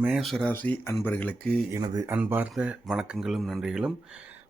மேஷராசி அன்பர்களுக்கு எனது அன்பார்ந்த வணக்கங்களும் நன்றிகளும்.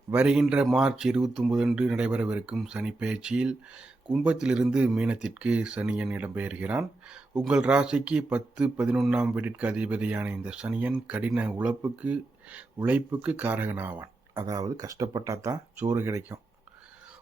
வருகின்ற மார்ச் இருபத்தொம்பது அன்று நடைபெறவிருக்கும் சனிப்பெயர்ச்சியில் கும்பத்திலிருந்து மீனத்திற்கு சனியன் இடம்பெயர்கிறான். உங்கள் ராசிக்கு பத்து பதினொன்றாம் வீட்டிற்கு அதிபதியான இந்த சனியன் கடின உழைப்புக்கு உழைப்புக்கு காரகனாவான். அதாவது கஷ்டப்பட்டால் தான் சோறு கிடைக்கும்.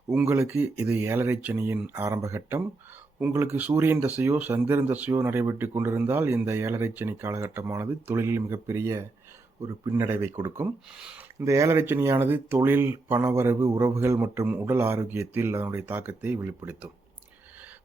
உங்களுக்கு இது ஏழரை சனியின் ஆரம்பகட்டம் உங்களுக்கு சூரியன் தசையோ சந்திரன் தசையோ நடைபெற்று கொண்டிருந்தால் இந்த ஏழரை சனி காலகட்டமானது தொழிலில் மிகப்பெரிய ஒரு பின்னடைவை கொடுக்கும். இந்த ஏழரை சனியானது தொழில் பணவரவு உறவுகள் மற்றும் உடல் ஆரோக்கியத்தில் அதனுடைய தாக்கத்தை வெளிப்படுத்தும்.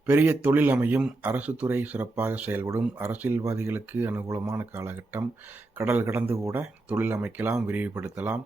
பெரிய தொழில் அமையும் அரசு துறை சிறப்பாக செயல்படும் அரசியல்வாதிகளுக்கு அனுகூலமான காலகட்டம். கடல் கடந்து கூட தொழில் அமைக்கலாம் விரிவுபடுத்தலாம்.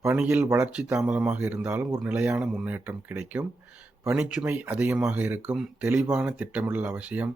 பணியில் வளர்ச்சி தாமதமாக இருந்தாலும் ஒரு நிலையான முன்னேற்றம் கிடைக்கும். பணிச்சுமை அதிகமாக இருக்கும் தெளிவான திட்டமிடல் அவசியம்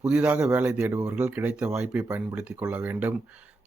புதிதாக வேலை தேடுபவர்கள் கிடைத்த வாய்ப்பை பயன்படுத்தி கொள்ள வேண்டும்.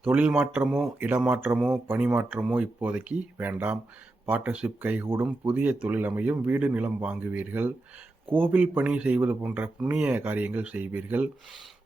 தொழில் மாற்றமோ இடமாற்றமோ பணி மாற்றமோ இப்போதைக்கு வேண்டாம். பார்ட்னர்ஷிப் கைகூடும் புதிய தொழில் அமையும் வீடு நிலம் வாங்குவீர்கள். கோவில் பணி செய்வது போன்ற புண்ணிய காரியங்கள் செய்வீர்கள்.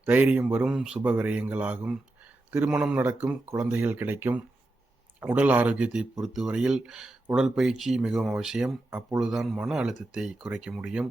தைரியம் வரும் சுப விரயங்களாகும் திருமணம் நடக்கும் குழந்தைகள் கிடைக்கும். உடல் ஆரோக்கியத்தை பொறுத்தவரையில் உடல் பயிற்சி மிகவும் அவசியம். அப்பொழுதுதான் மன அழுத்தத்தை குறைக்க முடியும்.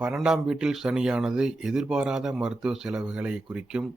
பன்னெண்டாம் வீட்டில் சனியானது எதிர்பாராத மருத்துவ செலவுகளை குறிக்கும்.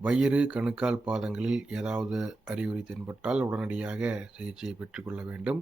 வயிறு கணுக்கால் பாதங்களில் ஏதாவது அறிகுறி தென்பட்டால் உடனடியாக சிகிச்சையை பெற்றுக்கொள்ள வேண்டும்.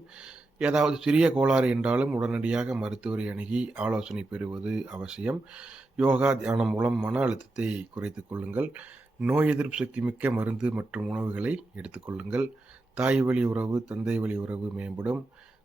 ஏதாவது சிறிய கோளாறு என்றாலும் உடனடியாக மருத்துவரை அணுகி ஆலோசனை பெறுவது அவசியம். யோகா தியானம் மூலம் மன அழுத்தத்தை குறைத்துக் கொள்ளுங்கள். நோய் எதிர்ப்பு சக்தி மிக்க மருந்து மற்றும் உணவுகளை எடுத்துக்கொள்ளுங்கள் தாய் வழி உறவு தந்தை வழி உறவு மேம்படும்.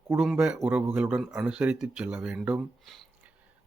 குடும்ப உறவுகளுடன் அனுசரித்து செல்ல வேண்டும்.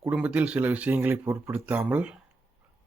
குடும்பத்தில் சில விஷயங்களை பொருட்படுத்தாமல்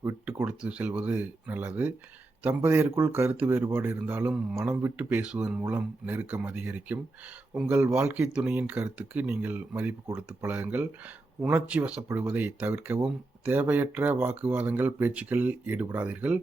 விட்டு கொடுத்து செல்வது நல்லது. தம்பதியருக்குள் கருத்து வேறுபாடு இருந்தாலும் மனம் விட்டு பேசுவதன் மூலம் நெருக்கம் அதிகரிக்கும். உங்கள் வாழ்க்கை துணையின் கருத்துக்கு நீங்கள் மதிப்பு கொடுத்து பழகுங்கள். உணர்ச்சி வசப்படுவதை தவிர்க்கவும். தேவையற்ற வாக்குவாதங்கள் பேச்சுக்களில் ஈடுபடாதீர்கள்.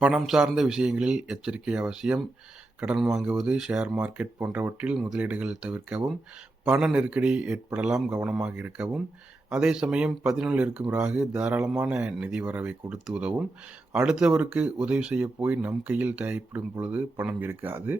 பணம் சார்ந்த விஷயங்களில் எச்சரிக்கை அவசியம். கடன் வாங்குவது ஷேர் மார்க்கெட் போன்றவற்றில் முதலீடுகள் தவிர்க்கவும் பண நெருக்கடி ஏற்படலாம் கவனமாக இருக்கவும். அதே சமயம் பதினொன்றில் இருக்கும் ராகு தாராளமான நிதி வரவை கொடுத்து உதவும். அடுத்தவருக்கு உதவி செய்ய போய் நம் கையில் தேவைப்படும் பொழுது பணம் இருக்காது.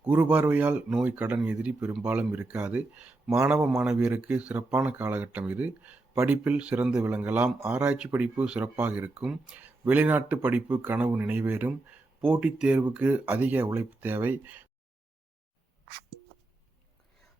குரு பார்வையால் நோய் கடன் எதிரி பெரும்பாலும் இருக்காது. மாணவ மாணவியருக்கு சிறப்பான காலகட்டம் இது. படிப்பில் சிறந்து விளங்கலாம். ஆராய்ச்சி படிப்பு சிறப்பாக இருக்கும். வெளிநாட்டு படிப்பு கனவு நினைவேறும். போட்டித் தேர்வுக்கு அதிக உழைப்பு தேவை.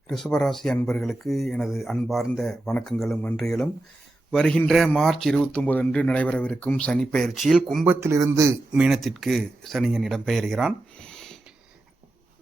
ரிஷபராசி அன்பர்களுக்கு எனது அன்பார்ந்த வணக்கங்களும் நன்றிகளும். வருகின்ற மார்ச் இருபத்தொன்பது அன்று நடைபெறவிருக்கும் சனி பயிற்சியில் கும்பத்திலிருந்து மீனத்திற்கு சனியன் இடம்பெயர்கிறான்.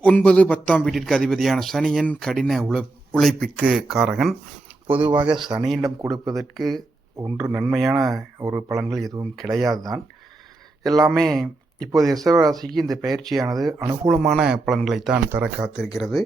ஒன்பது பத்தாம் வீட்டிற்கு அதிபதியான சனியன் கடின உழ உழைப்பிற்கு காரகன். பொதுவாக சனியிடம் கொடுப்பதற்கு ஒன்று நன்மையான ஒரு பலன்கள் எதுவும் கிடையாது தான் எல்லாமே இப்போது ரிஷபராசிக்கு இந்த பயிற்சியானது அனுகூலமான பலன்களைத்தான் தர காத்திருக்கிறது.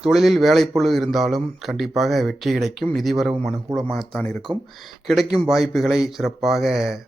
தொழிலில் வேலைப்பொழு இருந்தாலும் கண்டிப்பாக வெற்றி கிடைக்கும். நிதி வரவும் அனுகூலமாகத்தான் இருக்கும். கிடைக்கும் வாய்ப்புகளை சிறப்பாக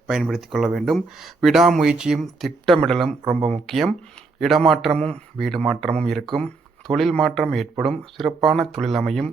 பயன்படுத்தி கொள்ள வேண்டும். விடாமுயற்சியும் திட்டமிடலும் ரொம்ப முக்கியம். இடமாற்றமும் வீடு மாற்றமும் இருக்கும். தொழில் மாற்றம் ஏற்படும். சிறப்பான தொழில் அமையும்.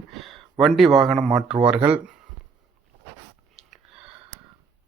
வண்டி வாகனம் மாற்றுவார்கள்.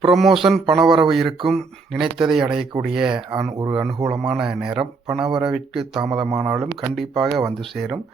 ப்ரொமோஷன் பணவரவு இருக்கும். நினைத்ததை அடையக்கூடிய அன் ஒரு அனுகூலமான நேரம். பணவரவிற்கு தாமதமானாலும் கண்டிப்பாக வந்து சேரும்.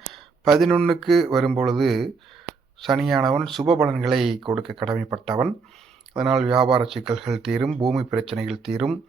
பதினொன்றுக்கு வரும்பொழுது சனியானவன் சுப பலன்களை கொடுக்க கடமைப்பட்டவன். அதனால் வியாபார சிக்கல்கள் தீரும் பூமி பிரச்சனைகள் தீரும்.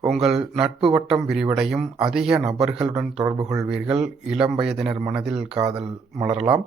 உங்கள் நட்பு வட்டம் விரிவடையும். அதிக நபர்களுடன் தொடர்பு கொள்வீர்கள். இளம் வயதினர் மனதில் காதல் மலரலாம்.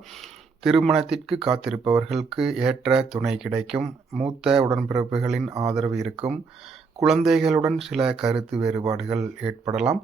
திருமணத்திற்கு காத்திருப்பவர்களுக்கு ஏற்ற துணை கிடைக்கும். மூத்த உடன்பிறப்புகளின் ஆதரவு இருக்கும். குழந்தைகளுடன் சில கருத்து வேறுபாடுகள் ஏற்படலாம்.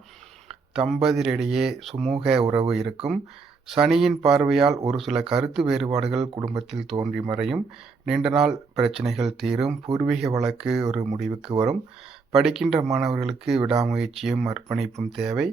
தம்பதியரிடையே சுமூக உறவு இருக்கும். சனியின் பார்வையால் ஒரு சில கருத்து வேறுபாடுகள் குடும்பத்தில் தோன்றி மறையும். நீண்ட நாள் பிரச்சனைகள் தீரும். பூர்வீக வழக்கு ஒரு முடிவுக்கு வரும். படிக்கின்ற மாணவர்களுக்கு விடாமுயற்சியும் அர்ப்பணிப்பும் தேவை.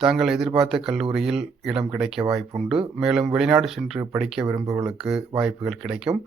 தாங்கள் எதிர்பார்த்த கல்லூரியில் இடம் கிடைக்க வாய்ப்புண்டு. மேலும் வெளிநாடு சென்று படிக்க விரும்புபவர்களுக்கு வாய்ப்புகள் கிடைக்கும்.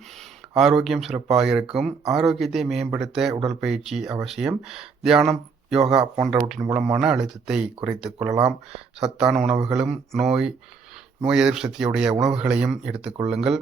ஆரோக்கியம் சிறப்பாக இருக்கும். ஆரோக்கியத்தை மேம்படுத்த உடற்பயிற்சி அவசியம். தியானம் யோகா போன்றவற்றின் மூலம் மன அழுத்தத்தை குறைத்து கொள்ளலாம். சத்தான உணவுகளும் நோய் நோய் எதிர்ப்பு சக்தியுடைய உணவுகளையும் எடுத்துக்கொள்ளுங்கள்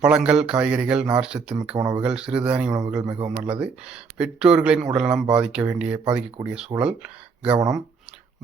பழங்கள் காய்கறிகள் நார்ச்சத்து மிக்க உணவுகள் சிறுதானிய உணவுகள் மிகவும் நல்லது. பெற்றோர்களின் உடல்நலம் பாதிக்க வேண்டிய பாதிக்கக்கூடிய சூழல் கவனம்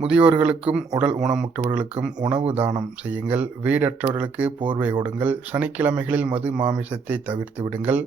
முதியோர்களுக்கும் உடல் ஊனமுற்றவர்களுக்கும் உணவு தானம் செய்யுங்கள். வீடற்றவர்களுக்கு போர்வை கொடுங்கள் சனிக்கிழமைகளில் மது மாமிசத்தை தவிர்த்து விடுங்கள்.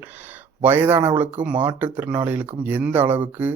வயதானவர்களுக்கும் மாற்றுத்திறனாளிகளுக்கும் எந்த அளவுக்கு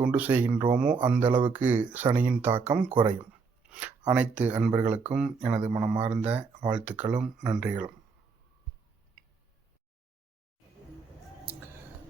தொண்டு செய்கின்றோமோ அந்த அளவுக்கு சனியின் தாக்கம் குறையும். அனைத்து அன்பர்களுக்கும் எனது மனமார்ந்த வாழ்த்துக்களும் நன்றிகளும்.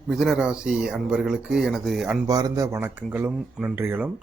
மிதுனராசி அன்பர்களுக்கு எனது அன்பார்ந்த வணக்கங்களும் நன்றிகளும்.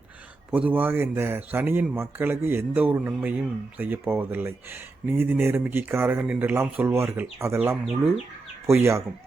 பொதுவாக இந்த சனியின் மக்களுக்கு எந்த ஒரு நன்மையும் செய்யப்போவதில்லை நீதி நேர்மைக்கு காரகன் என்றெல்லாம் சொல்வார்கள். அதெல்லாம் முழு பொய்யாகும்.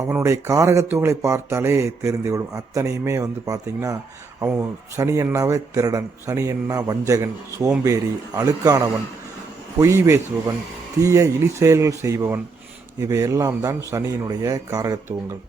அவனுடைய காரகத்துவங்களை பார்த்தாலே தெரிந்துவிடும். அத்தனையுமே வந்து பார்த்திங்கன்னா அவன் சனி என்னாவே திருடன் சனி என்னா வஞ்சகன் சோம்பேறி அழுக்கானவன் பொய் பேசுபவன் தீய இழி செயல்கள் செய்பவன் இவையெல்லாம் தான் சனியினுடைய காரகத்துவங்கள்.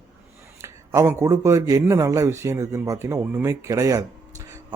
அவன் கொடுப்பதற்கு என்ன நல்ல விஷயம் இருக்குதுன்னு பார்த்தீங்கன்னா ஒன்றுமே கிடையாது.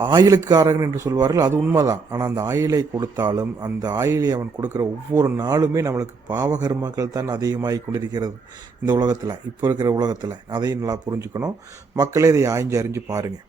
ஆயிலுக்காரகன் என்று சொல்வார்கள் அது உண்மைதான். ஆனால் அந்த ஆயிலை கொடுத்தாலும் அந்த ஆயிலை அவன் கொடுக்குற ஒவ்வொரு நாளுமே நம்மளுக்கு பாவகர்மாக்கள் தான் அதிகமாகி கொண்டிருக்கிறது இந்த உலகத்தில். இப்போ இருக்கிற உலகத்தில். அதையும் நல்லா புரிஞ்சுக்கணும். மக்களே இதை ஆய்ஞ்சு அறிஞ்சு பாருங்கள்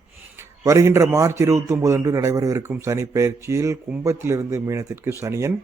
வருகின்ற மார்ச் இருபத்தொம்பது அன்று நடைபெறவிருக்கும் சனி பயிற்சியில் கும்பத்திலிருந்து மீனத்திற்கு சனியன்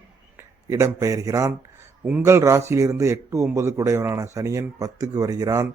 இடம்பெயர்கிறான். உங்கள் ராசியிலிருந்து எட்டு ஒன்பது குடையவனான சனியன் பத்துக்கு வருகிறான்.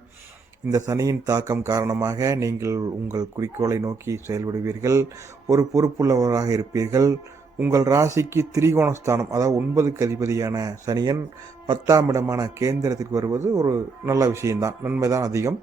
இந்த சனியின் தாக்கம் காரணமாக நீங்கள் உங்கள் குறிக்கோளை நோக்கி செயல்படுவீர்கள். ஒரு பொறுப்புள்ளவராக இருப்பீர்கள். உங்கள் ராசிக்கு திரிகோணஸ்தானம் அதாவது ஒன்பதுக்கு அதிபதியான சனியன் பத்தாம் இடமான கேந்திரத்துக்கு வருவது ஒரு நல்ல விஷயம்தான். நன்மை தான் அதிகம்.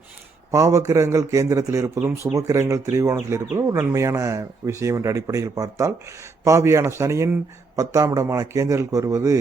பாவக்கிரகங்கள் கேந்திரத்தில் இருப்பதும் சுபக்கிரகங்கள் திரிகோணத்தில் இருப்பதும் ஒரு நன்மையான விஷயம் என்ற அடிப்படையில் பார்த்தால் பாவியான சனியன் பத்தாம் இடமான கேந்திரத்துக்கு வருவது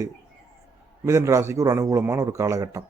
மிதன் ராசிக்கு ஒரு அனுகூலமான ஒரு காலகட்டம்.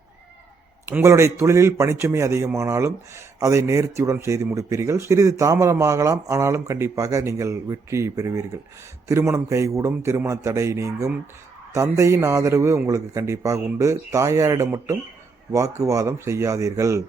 உங்களுடைய தொழிலில் பணிச்சுமை அதிகமானாலும் அதை நேர்த்தியுடன் செய்து முடிப்பீர்கள். சிறிது தாமதமாகலாம் ஆனாலும் கண்டிப்பாக நீங்கள் வெற்றி பெறுவீர்கள். திருமணம் கைகூடும் திருமண தடை நீங்கும். தந்தையின் ஆதரவு உங்களுக்கு கண்டிப்பாக உண்டு. தாயாரிடம் மட்டும் வாக்குவாதம் செய்யாதீர்கள்.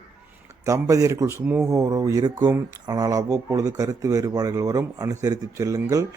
தம்பதியருக்குள் சுமூக உறவு இருக்கும். ஆனால் அவ்வப்பொழுது கருத்து வேறுபாடுகள் வரும். அனுசரித்து செல்லுங்கள்.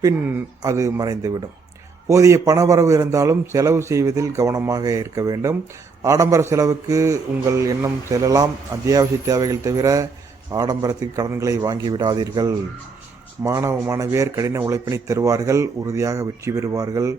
பின் அது மறைந்துவிடும். போதிய பணவரவு இருந்தாலும் செலவு செய்வதில் கவனமாக இருக்க வேண்டும். ஆடம்பர செலவுக்கு உங்கள் எண்ணம் செல்லலாம். அத்தியாவசிய தேவைகள் தவிர ஆடம்பரத்தின் கடன்களை வாங்கிவிடாதீர்கள். மாணவ மாணவியர் கடின உழைப்பினை தருவார்கள். உறுதியாக வெற்றி பெறுவார்கள்.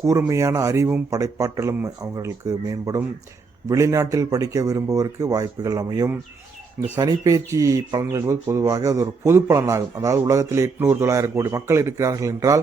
கூர்மையான அறிவும் படைப்பாற்றலும் அவர்களுக்கு மேம்படும். வெளிநாட்டில் படிக்க விரும்புவதற்கு வாய்ப்புகள் அமையும். இந்த சனிப்பெயர்ச்சி பலன்கள் என்பது பொதுவாக அது ஒரு பொது பலனாகும். அதாவது உலகத்தில் எட்நூறு தொள்ளாயிரம் கோடி மக்கள் இருக்கிறார்கள் என்றால்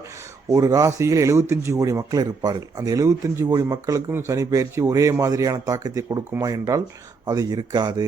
ஒரு ராசியில் எழுபத்தஞ்சு கோடி மக்கள் இருப்பார்கள். அந்த எழுபத்தஞ்சு கோடி மக்களுக்கும் சனிப்பெயர்ச்சி ஒரே மாதிரியான தாக்கத்தை கொடுக்குமா என்றால் அது இருக்காது.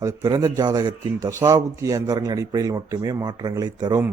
அது பிறந்த ஜாதகத்தின் தசாபுத்தி அந்தரங்களின் அடிப்படையில் மட்டுமே மாற்றங்களை தரும்.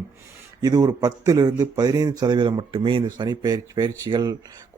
இது ஒரு பத்திலிருந்து பதினைந்து சதவீதம் மட்டுமே இந்த சனி பயிற்சி பயிற்சிகள்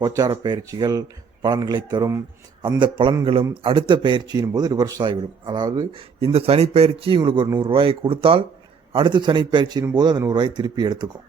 கோச்சார பயிற்சிகள் பலன்களை தரும். அந்த பலன்களும் அடுத்த பயிற்சியின் போது ரிவர்ஸ் ஆகிவிடும். அதாவது இந்த சனி பயிற்சி உங்களுக்கு ஒரு நூறுரூவாயை கொடுத்தால் அடுத்த சனி பயிற்சியின் போது அந்த நூறுரூவாயை திருப்பி எடுத்துக்கும்.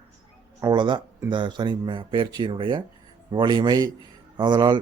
அவ்வளோதான் இந்த சனி பயிற்சியினுடைய வலிமை. அதனால்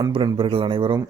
அன்பு நண்பர்கள் அனைவரும்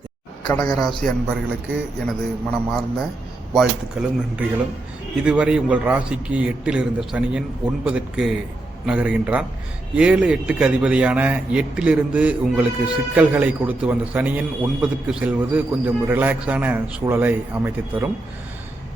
கடகராசி அன்பர்களுக்கு எனது மனமார்ந்த வாழ்த்துக்களும் நன்றிகளும். இதுவரை உங்கள் ராசிக்கு எட்டில் இருந்த சனியன் ஒன்பதற்கு நகர்கின்றான். ஏழு எட்டுக்கு அதிபதியான எட்டிலிருந்து உங்களுக்கு சிக்கல்களை கொடுத்து வந்த சனியின் ஒன்பதுக்கு செல்வது கொஞ்சம் ரிலாக்ஸான சூழலை அமைத்து தரும்.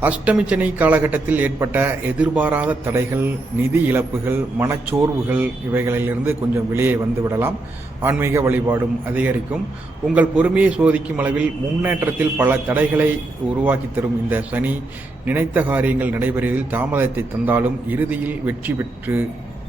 அஷ்டமி காலகட்டத்தில் ஏற்பட்ட எதிர்பாராத தடைகள் நிதி இழப்புகள் மனச்சோர்வுகள் இவைகளிலிருந்து கொஞ்சம் வெளியே வந்து விடலாம். ஆன்மீக வழிபாடும் அதிகரிக்கும். உங்கள் பொறுமையை சோதிக்கும் அளவில் முன்னேற்றத்தில் பல தடைகளை உருவாக்கி தரும் இந்த சனி. நினைத்த காரியங்கள் நடைபெறுவதில் தாமதத்தை தந்தாலும் இறுதியில் வெற்றி பெற்று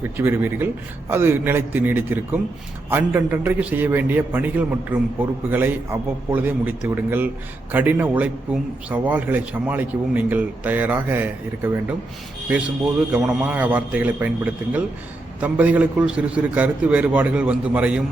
வெற்றி பெறுவீர்கள். அது நிலைத்து நீடித்திருக்கும். அன்றன்றைக்கு செய்ய வேண்டிய பணிகள் மற்றும் பொறுப்புகளை அவ்வப்பொழுதே முடித்து விடுங்கள். கடின உழைப்பும் சவால்களை சமாளிக்கவும் நீங்கள் தயாராக இருக்க வேண்டும். பேசும்போது கவனமாக வார்த்தைகளை பயன்படுத்துங்கள். தம்பதிகளுக்குள் சிறு சிறு கருத்து வேறுபாடுகள் வந்து மறையும்.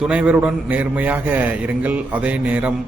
துணைவருடன் நேர்மையாக இருங்கள். அதே நேரம்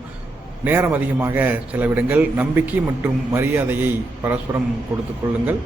நேரம் அதிகமாக செலவிடுங்கள். நம்பிக்கை மற்றும் மரியாதையை பரஸ்பரம் கொடுத்து கொள்ளுங்கள்.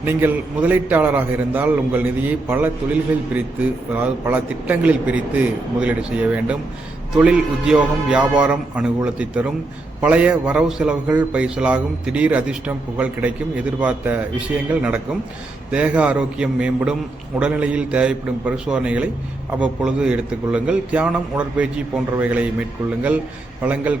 நீங்கள் முதலீட்டாளராக இருந்தால் உங்கள் நிதியை பல தொழில்களில் பிரித்து அதாவது பல திட்டங்களில் பிரித்து முதலீடு செய்ய வேண்டும். தொழில் உத்தியோகம் வியாபாரம் அனுகூலத்தை தரும். பழைய வரவு செலவுகள் பைசலாகும். திடீர் அதிர்ஷ்டம் புகழ் கிடைக்கும். எதிர்பார்த்த விஷயங்கள் நடக்கும். தேக ஆரோக்கியம் மேம்படும். உடல்நிலையில் தேவைப்படும் பரிசோதனைகளை அவ்வப்பொழுது எடுத்துக்கொள்ளுங்கள் தியானம் உடற்பயிற்சி போன்றவைகளை மேற்கொள்ளுங்கள். பழங்கள்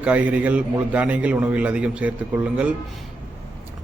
காய்கறிகள் முழு தானியங்கள் உணவில் அதிகம் சேர்த்துக்கொள்ளுங்கள்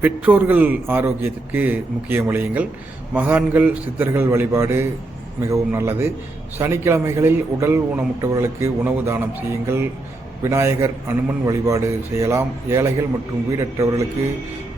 பெற்றோர்கள் ஆரோக்கியத்திற்கு முக்கியம் அளியுங்கள் மகான்கள் சித்தர்கள் வழிபாடு மிகவும் நல்லது. சனிக்கிழமைகளில் உடல் ஊனமுற்றவர்களுக்கு உணவு தானம் செய்யுங்கள். விநாயகர் அனுமன் வழிபாடு செய்யலாம். ஏழைகள் மற்றும் வீடற்றவர்களுக்கு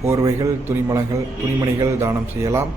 போர்வைகள் துணிமலங்கள் துணிமணிகள் தானம் செய்யலாம்.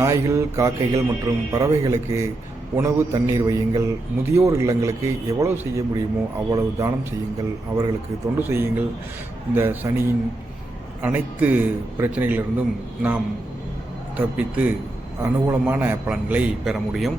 நாய்கள் காக்கைகள் மற்றும் பறவைகளுக்கு உணவு தண்ணீர் வையுங்கள். முதியோர் இல்லங்களுக்கு எவ்வளவு செய்ய முடியுமோ அவ்வளவு தானம் செய்யுங்கள். அவர்களுக்கு தொண்டு செய்யுங்கள். இந்த சனியின் அனைத்து பிரச்சனைகளிலிருந்தும் நாம் தப்பித்து அனுகூலமான பலன்களை பெற முடியும்.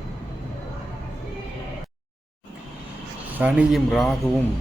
சனியும் ராகுவும்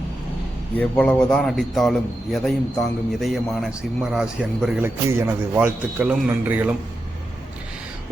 எவ்வளவுதான் அடித்தாலும் எதையும் தாங்கும் இதயமான சிம்ம ராசி அன்பர்களுக்கு எனது வாழ்த்துக்களும் நன்றிகளும்.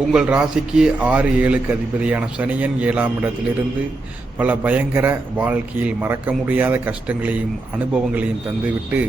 உங்கள் ராசிக்கு ஆறு ஏழுக்கு அதிபதியான சனியன் ஏழாம் இடத்திலிருந்து பல பயங்கர வாழ்க்கையில் மறக்க முடியாத கஷ்டங்களையும் அனுபவங்களையும் தந்துவிட்டு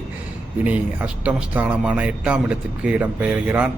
இனி அஷ்டமஸ்தானமான எட்டாம் இடத்திற்கு இடம்பெயர்கிறான்.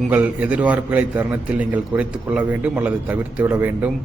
உங்கள் எதிர்பார்ப்புகளை தருணத்தில் நீங்கள் குறைத்து கொள்ள வேண்டும் அல்லது தவிர்த்து விட வேண்டும்.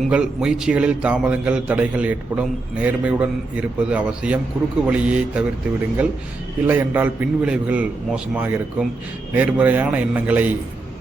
உங்கள் முயற்சிகளில் தாமதங்கள் தடைகள் ஏற்படும். நேர்மையுடன் இருப்பது அவசியம். குறுக்கு வழியை தவிர்த்து விடுங்கள். இல்லை என்றால் பின்விளைவுகள் மோசமாக இருக்கும். நேர்முறையான எண்ணங்களை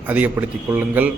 அதிகப்படுத்திக் கொள்ளுங்கள்.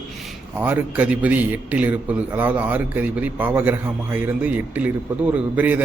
ஆறுக்கு அதிபதி எட்டில் இருப்பது அதாவது ஆறுக்கு அதிபதி பாவகிரகமாக இருந்து எட்டில் இருப்பது ஒரு விபரீத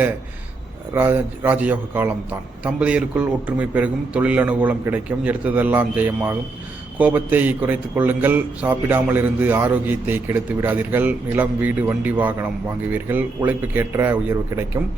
ராஜயோக காலம்தான். தம்பதியருக்குள் ஒற்றுமை பெருகும் தொழில் அனுகூலம் கிடைக்கும் எடுத்ததெல்லாம் ஜெயமாகும். கோபத்தை குறைத்து கொள்ளுங்கள் சாப்பிடாமல் இருந்து ஆரோக்கியத்தை கெடுத்து விடாதீர்கள். நிலம் வீடு வண்டி வாகனம் வாங்குவீர்கள் உழைப்புக்கேற்ற உயர்வு கிடைக்கும்.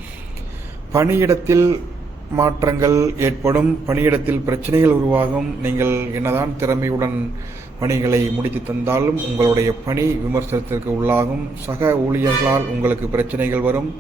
பணியிடத்தில் மாற்றங்கள் ஏற்படும் பணியிடத்தில் பிரச்சனைகள் உருவாகும். நீங்கள் என்னதான் திறமையுடன் பணிகளை முடித்து தந்தாலும் உங்களுடைய பணி விமர்சனத்திற்கு உள்ளாகும். சக ஊழியர்களால் உங்களுக்கு பிரச்சனைகள் வரும்.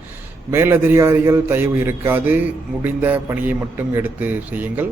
மேலதிகாரிகள் தயவு இருக்காது. முடிந்த பணியை மட்டும் எடுத்து செய்யுங்கள்.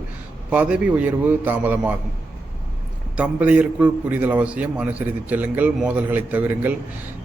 பதவி உயர்வு தாமதமாகும். தம்பதியருக்குள் புரிதல் அவசியம். அனுசரித்து செல்லுங்கள். மோதல்களை தவிருங்கள்.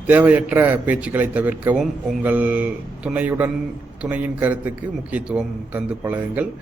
தேவையற்ற பேச்சுக்களை தவிர்க்கவும். உங்கள் துணையுடன் துணையின் கருத்துக்கு முக்கியத்துவம் தந்து பழகுங்கள்.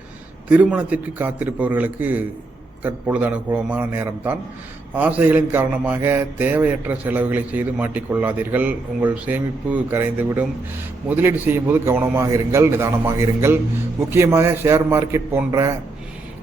திருமணத்திற்கு காத்திருப்பவர்களுக்கு தற்பொழுது அனுகூலமான நேரம்தான். ஆசைகளின் காரணமாக தேவையற்ற செலவுகளை செய்து மாட்டிக்கொள்ளாதீர்கள். உங்கள் சேமிப்பு கரைந்துவிடும். முதலீடு செய்யும்போது கவனமாக இருங்கள் நிதானமாக இருங்கள். முக்கியமாக ஷேர் மார்க்கெட் போன்ற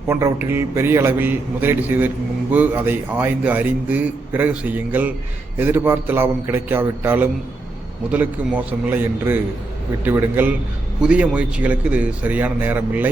போன்றவற்றில் பெரிய அளவில் முதலீடு செய்வதற்கு முன்பு அதை ஆய்ந்து அறிந்து பிறகு செய்யுங்கள். எதிர்பார்த்த லாபம் கிடைக்காவிட்டாலும் முதலுக்கு மோசமில்லை என்று விட்டுவிடுங்கள். புதிய முயற்சிகளுக்கு இது சரியான நேரம் இல்லை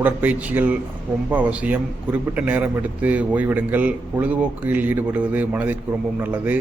உடற்பயிற்சிகள் ரொம்ப அவசியம். குறிப்பிட்ட நேரம் எடுத்து ஓய்விடுங்கள். பொழுதுபோக்கில் ஈடுபடுவது மனதிற்கு ரொம்பவும் நல்லது.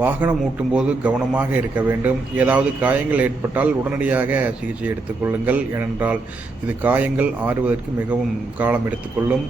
வாகனம் ஓட்டும்போது கவனமாக இருக்க வேண்டும். ஏதாவது காயங்கள் ஏற்பட்டால் உடனடியாக சிகிச்சை எடுத்துக்கொள்ளுங்கள் ஏனென்றால் இது காயங்கள் ஆறுவதற்கு மிகவும் காலம் எடுத்துக்கொள்ளும்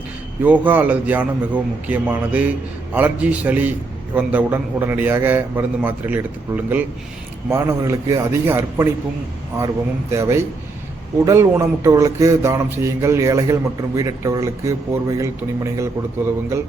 யோகா அல்லது தியானம் மிகவும் முக்கியமானது. அலர்ஜி சளி வந்தவுடன் உடனடியாக மருந்து மாத்திரைகள் எடுத்துக்கொள்ளுங்கள் மாணவர்களுக்கு அதிக அர்ப்பணிப்பும் ஆர்வமும் தேவை. உடல் ஊனமுற்றவர்களுக்கு தானம் செய்யுங்கள். ஏழைகள் மற்றும் வீடற்றவர்களுக்கு போர்வைகள் துணிமணிகள் கொடுத்து உதவுங்கள்.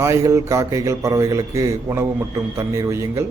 நாய்கள் காக்கைகள் பறவைகளுக்கு உணவு மற்றும் தண்ணீர் வையுங்கள்.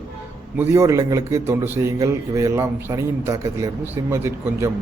முதியோர் இல்லங்களுக்கு தொண்டு செய்யுங்கள். இவையெல்லாம் சனியின் தாக்கத்திலிருந்து சிம்மத்திற்கு கொஞ்சம்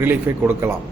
ரிலீஃபை கொடுக்கலாம்.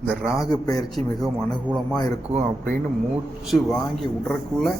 இந்த ராகு பயிற்சி மிகவும் அனுகூலமாக இருக்கும் அப்படின்னு மூச்சு வாங்கி விட்றக்குள்ள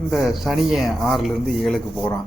இந்த சனியை ஆறுலேருந்து ஏழுக்கு போகிறான்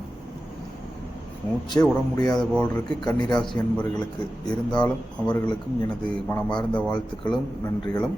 மூச்சே விட முடியாத போல் இருக்கு கன்னிராசி என்பவர்களுக்கு இருந்தாலும் அவர்களுக்கும் எனது மனமார்ந்த வாழ்த்துக்களும் நன்றிகளும்.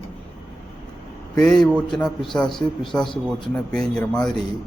பேய் போச்சுன்னா பிசாசு பிசாசு போச்சுன்னா பேய்ங்கிற மாதிரி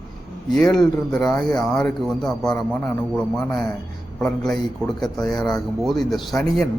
ஏழில் இருந்த ராகு ஆறுக்கு வந்து அபாரமான அனுகூலமான பலன்களை கொடுக்க தயாராகும் போது இந்த சனியன்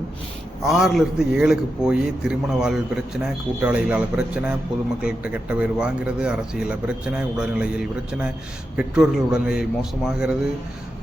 ஆறிலிருந்து ஏழுக்கு போய் திருமண வாழ்வில் பிரச்சனை கூட்டாளிகளால் பிரச்சனை பொதுமக்கள்கிட்ட கெட்ட பேர் வாங்கிறது அரசியலில் பிரச்சனை உடல்நிலையில் பிரச்சனை பெற்றோர்கள் உடல்நிலையில் மோசமாகிறது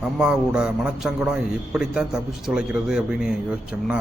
அம்மாவோட மனச்சங்கடம் எப்படித்தான் தப்பிச்சு தொலைக்கிறது அப்படின்னு யோசித்தோம்னா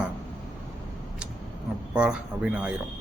அப்பா அப்படின்னு ஆயிரும்.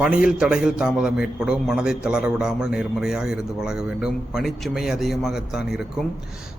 பணியில் தடைகள் தாமதம் ஏற்படும் மனதை தளர விடாமல் நேர்மறையாக இருந்து பழக வேண்டும். பணிச்சுமை அதிகமாகத்தான் இருக்கும்.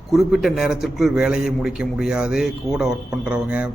குறிப்பிட்ட நேரத்திற்குள் வேலையை முடிக்க முடியாது. கூட ஒர்க் பண்ணுறவங்க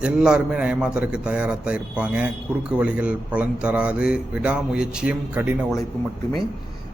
எல்லாருமே ஏமாத்துறதுக்கு தயாராக தான் இருப்பாங்க. குறுக்கு வழிகள் பலன் தராது. விடாமுயற்சியும் கடின உழைப்பு மட்டுமே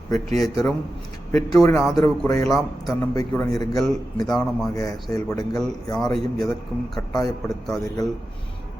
வெற்றியை தரும். பெற்றோரின் ஆதரவு குறையலாம். தன்னம்பிக்கையுடன் இருங்கள். நிதானமாக செயல்படுங்கள். யாரையும் எதற்கும் கட்டாயப்படுத்தாதீர்கள்.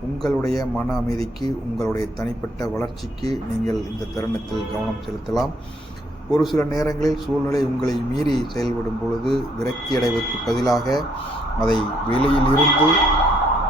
உங்களுடைய மன அமைதிக்கு உங்களுடைய தனிப்பட்ட வளர்ச்சிக்கு நீங்கள் இந்த தருணத்தில் கவனம் செலுத்தலாம். ஒரு சில நேரங்களில் சூழ்நிலை உங்களை மீறி செயல்படும் பொழுது விரக்தி அடைவதற்கு பதிலாக அதை வெளியில் இருந்து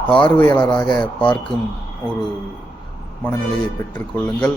பார்வையாளராக பார்க்கும் ஒரு மனநிலையை பெற்றுக்கொள்ளுங்கள்.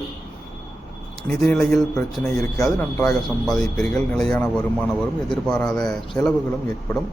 நிதிநிலையில் பிரச்சனை இருக்காது. நன்றாக சம்பாதிப்பீர்கள். நிலையான வருமானம் வரும். எதிர்பாராத செலவுகளும் ஏற்படும்.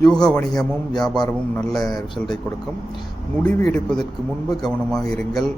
யூக வணிகமும் வியாபாரமும் நல்ல ரிசல்ட்டை கொடுக்கும். முடிவு எடுப்பதற்கு முன்பு கவனமாக இருங்கள்.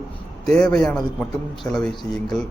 தேவையானதுக்கு மட்டும் செலவை செய்யுங்கள்.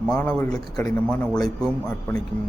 மாணவர்களுக்கு கடினமான உழைப்பும் அர்ப்பணிக்கும்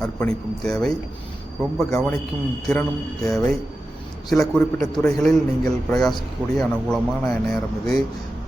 அர்ப்பணிப்பும் தேவை. ரொம்ப கவனிக்கும் திறனும் தேவை. சில குறிப்பிட்ட துறைகளில் நீங்கள் பிரகாசிக்கக்கூடிய அனுகூலமான நேரம் இது.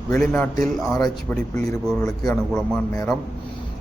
வெளிநாட்டில் ஆராய்ச்சி படிப்பில் இருப்பவர்களுக்கு அனுகூலமான நேரம்.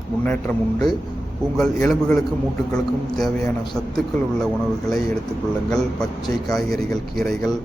முன்னேற்றம் உண்டு. உங்கள் எலும்புகளுக்கும் மூட்டுகளுக்கும் தேவையான சத்துக்கள் உள்ள உணவுகளை எடுத்துக்கொள்ளுங்கள் பச்சை காய்கறிகள் கீரைகள்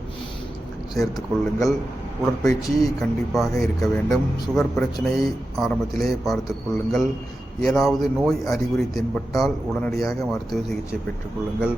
சேர்த்து கொள்ளுங்கள். உடற்பயிற்சி கண்டிப்பாக இருக்க வேண்டும். சுகர் பிரச்சனையை ஆரம்பத்திலே பார்த்து கொள்ளுங்கள். ஏதாவது நோய் அறிகுறி தென்பட்டால் உடனடியாக மருத்துவ சிகிச்சை பெற்றுக்கொள்ளுங்கள்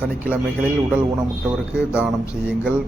சனிக்கிழமைகளில் உடல் ஊனமுற்றவருக்கு தானம் செய்யுங்கள்.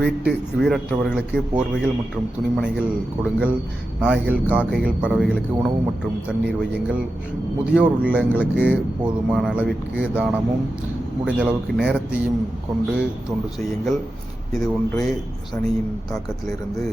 வீட்டு வீடற்றவர்களுக்கு போர்வைகள் மற்றும் துணிமனைகள் கொடுங்கள். நாய்கள் காக்கைகள் பறவைகளுக்கு உணவு மற்றும் தண்ணீர் வையுங்கள். முதியோர் உள்ளங்களுக்கு போதுமான அளவிற்கு தானமும் முடிந்த அளவுக்கு நேரத்தையும் கொண்டு தொண்டு செய்யுங்கள். இது ஒன்றே சனியின் தாக்கத்திலிருந்து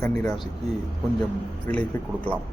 கன்னிராசிக்கு கொஞ்சம் ரிலீஃபை கொடுக்கலாம்.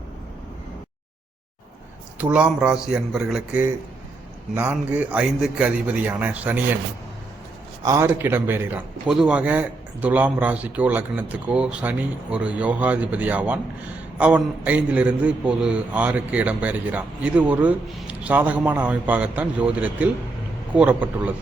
துலாம் ராசி அன்பர்களுக்கு நான்கு ஐந்துக்கு அதிபதியான சனியன் ஆறுக்கு இடம்பெறுகிறான் பொதுவாக துலாம் ராசிக்கோ லக்னத்துக்கோ சனி ஒரு யோகாதிபதி ஆவான் அவன் ஐந்திலிருந்து இப்போது ஆறுக்கு இடம்பெறுகிறான் இது ஒரு சாதகமான அமைப்பாகத்தான் ஜோதிடத்தில் கூறப்பட்டுள்ளது.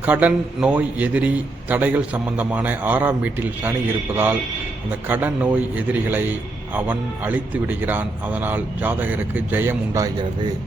கடன் நோய் எதிரி தடைகள் சம்பந்தமான ஆறாம் வீட்டில் சனி இருப்பதால் அந்த கடன் நோய் எதிரிகளை அவன் அழித்து விடுகிறான். அதனால் ஜாதகருக்கு ஜெயம் உண்டாகிறது.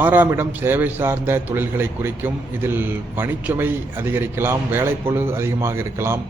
ஆறாம் இடம் சேவை சார்ந்த தொழில்களை குறிக்கும். இதில் பணிச்சுமை அதிகரிக்கலாம் வேலைப்பொழு அதிகமாக இருக்கலாம்.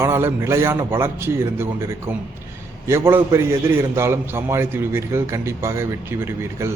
ஆனாலும் நிலையான வளர்ச்சி இருந்து கொண்டிருக்கும். எவ்வளவு பெரிய எதிரி இருந்தாலும் சமாளித்து விடுவீர்கள் கண்டிப்பாக வெற்றி பெறுவீர்கள்.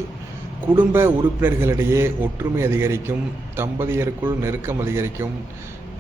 குடும்ப உறுப்பினர்களிடையே ஒற்றுமை அதிகரிக்கும் தம்பதியருக்குள் நெருக்கம் அதிகரிக்கும்.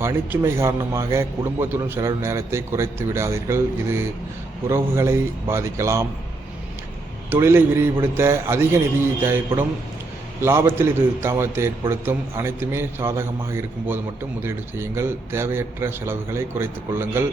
பணிச்சுமை காரணமாக குடும்பத்துடன் செலவு நேரத்தை குறைத்து விடாதீர்கள். இது உறவுகளை பாதிக்கலாம். தொழிலை விரிவுபடுத்த அதிக நிதி தேவைப்படும். லாபத்தில் இது தாமதத்தை ஏற்படுத்தும். அனைத்துமே சாதகமாக இருக்கும்போது மட்டும் முதலீடு செய்யுங்கள். தேவையற்ற செலவுகளை குறைத்து கொள்ளுங்கள்.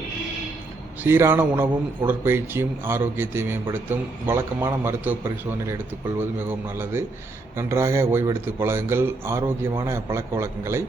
சீரான உணவும் உடற்பயிற்சியும் ஆரோக்கியத்தை மேம்படுத்தும். வழக்கமான மருத்துவ பரிசோதனையில் எடுத்துக்கொள்வது மிகவும் நல்லது. நன்றாக ஓய்வெடுத்து பழகுங்கள். ஆரோக்கியமான பழக்க வழக்கங்களை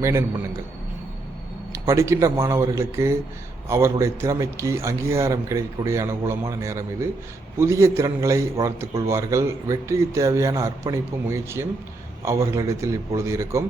மெயின்டைன் பண்ணுங்கள். படிக்கின்ற மாணவர்களுக்கு அவர்களுடைய திறமைக்கு அங்கீகாரம் கிடைக்கக்கூடிய அனுகூலமான நேரம் இது. புதிய திறன்களை வளர்த்து கொள்வார்கள். வெற்றிக்கு தேவையான அர்ப்பணிப்பு முயற்சியும் அவர்களிடத்தில் இப்பொழுது இருக்கும்.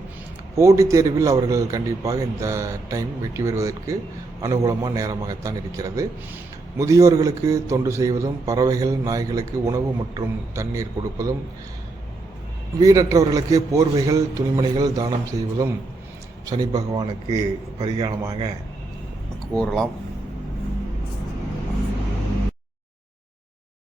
போட்டித் தேர்வில் அவர்கள் கண்டிப்பாக இந்த டைம் வெற்றி பெறுவதற்கு அனுகூலமான நேரமாகத்தான் இருக்கிறது. முதியோர்களுக்கு தொண்டு செய்வதும் பறவைகள் நாய்களுக்கு உணவு மற்றும் தண்ணீர் கொடுப்பதும் வீடற்றவர்களுக்கு போர்வைகள் துணிமணிகள் தானம் செய்வதும் சனி பகவானுக்கு பரிகாரமாக கூறலாம்.